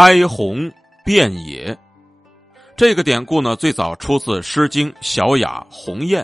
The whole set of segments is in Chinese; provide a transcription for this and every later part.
哀鸿遍野。这个典故呢，最早出自《诗经·小雅·鸿雁》。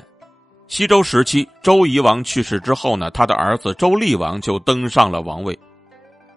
西周时期，周夷王去世之后呢，他的儿子周厉王就登上了王位。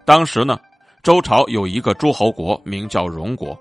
当时呢，周朝有一个诸侯国，名叫荣国。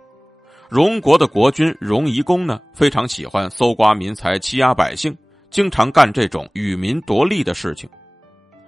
荣国的国君荣夷公呢，非常喜欢搜刮民财、欺压百姓，经常干这种与民夺利的事情。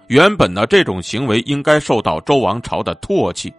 原本呢，这种行为应该受到周王朝的唾弃，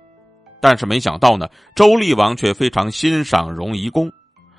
但是没想到呢，周厉王却非常欣赏荣夷公。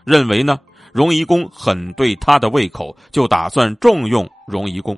认为呢，荣夷公很对他的胃口，就打算重用荣夷公。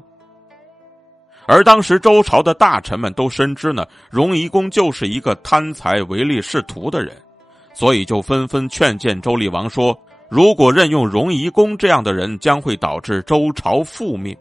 而当时周朝的大臣们都深知呢，荣夷公就是一个贪财唯利是图的人，所以就纷纷劝谏周厉王说：“如果任用荣夷公这样的人，将会导致周朝覆灭。”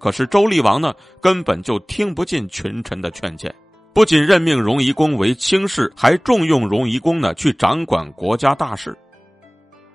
可是周厉王呢，根本就听不进群臣的劝谏，不仅任命荣夷公为卿士，还重用荣夷公呢去掌管国家大事。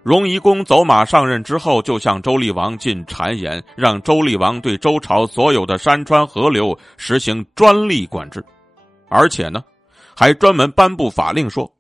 荣夷公走马上任之后，就向周厉王进谗言，让周厉王对周朝所有的山川河流实行专利管制，而且呢，还专门颁布法令说，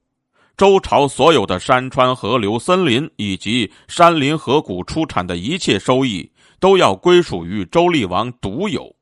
周朝所有的山川河流、森林以及山林河谷出产的一切收益，都要归属于周厉王独有，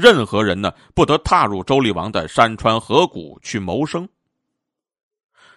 任何人呢，不得踏入周厉王的山川河谷去谋生。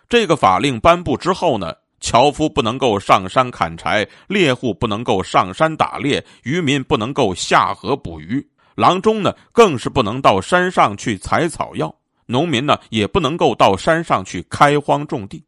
这个法令颁布之后呢？樵夫不能够上山砍柴，猎户不能够上山打猎，渔民不能够下河捕鱼，郎中呢更是不能到山上去采草药，农民呢也不能够到山上去开荒种地。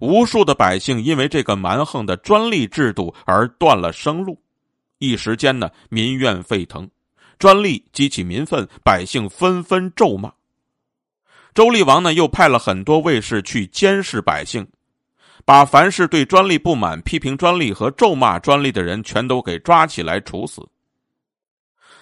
无数的百姓因为这个蛮横的专利制度而断了生路，一时间呢民怨沸腾，专利激起民愤，百姓纷纷咒骂。周厉王呢又派了很多卫士去监视百姓。把凡是对专利不满、批评专利和咒骂专利的人全都给抓起来处死。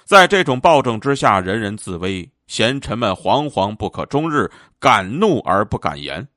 在这种暴政之下，人人自危，贤臣们惶惶不可终日，敢怒而不敢言。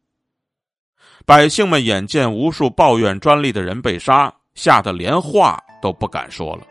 百姓们眼见无数抱怨专利的人被杀，吓得连话都不敢说了。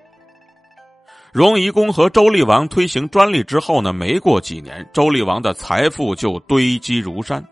荣夷公和周厉王推行专利之后呢，没过几年，周厉王的财富就堆积如山。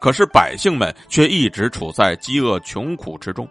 可是百姓们却一直处在饥饿穷苦之中，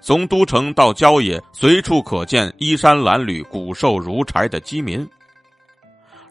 从都城到郊野，随处可见衣衫褴褛、骨瘦如柴的饥民。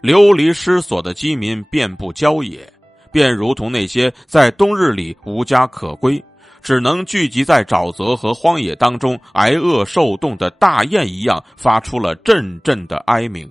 流离失所的饥民遍布郊野，便如同那些在冬日里无家可归，只能聚集在沼泽和荒野当中挨饿受冻的大雁一样，发出了阵阵的哀鸣。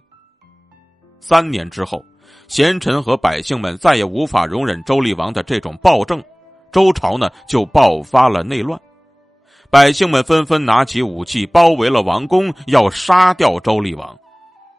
三年之后。贤臣和百姓们再也无法容忍周厉王的这种暴政，周朝呢就爆发了内乱，百姓们纷纷拿起武器包围了王宫，要杀掉周厉王。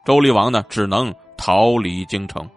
周厉王呢只能逃离京城。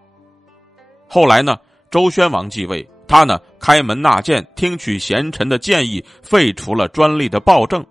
后来呢，周宣王继位，他呢开门纳谏，听取贤臣的建议，废除了专利的暴政，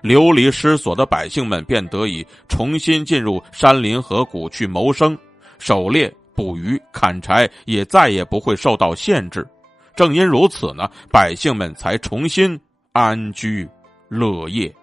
流离失所的百姓们便得以重新进入山林河谷去谋生、狩猎。捕鱼、砍柴也再也不会受到限制，正因如此呢，百姓们才重新安居乐业。